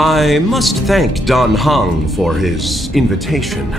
I must thank Dan Heng for his invitation.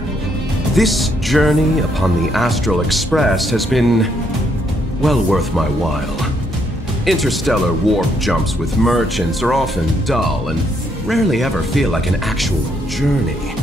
This journey upon the Astral Express has been well worth my while. Interstellar warp jumps with merchants are often dull and rarely ever feel like an actual journey.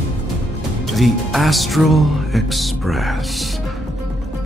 The Astral Express.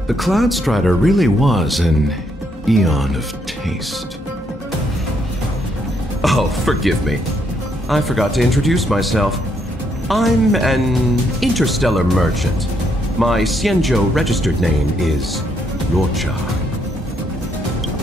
The Cloudstrider really was an Aeon of taste. Oh, forgive me. I forgot to introduce myself. I'm an interstellar merchant. My Xianzhou registered name is Luocha.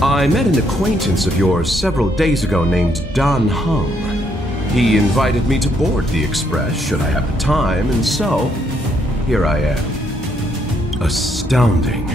I met an acquaintance of yours several days ago named Dan Heng. He invited me to board the Express should I have the time, and so here I am. Astounding.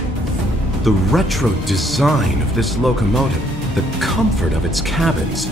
The retro design of this locomotive, the comfort of its cabins,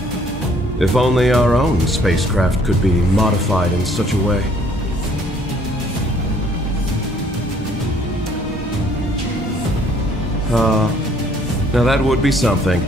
if only our own spacecraft could be modified in such a way. Uh, now that would be something.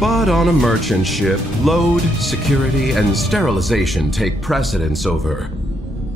But on a merchant ship, load, security, and sterilization take precedence over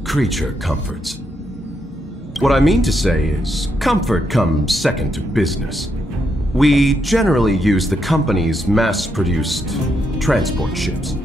creature comforts. What I mean to say is, comfort comes second to business. We generally use the company's mass-produced transport ships.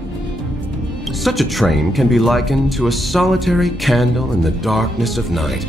Such a train can be likened to a solitary candle in the darkness of night.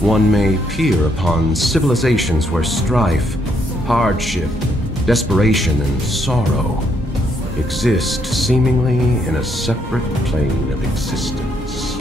One may peer upon civilizations where strife, hardship, desperation, and sorrow exist seemingly in a separate plane of existence.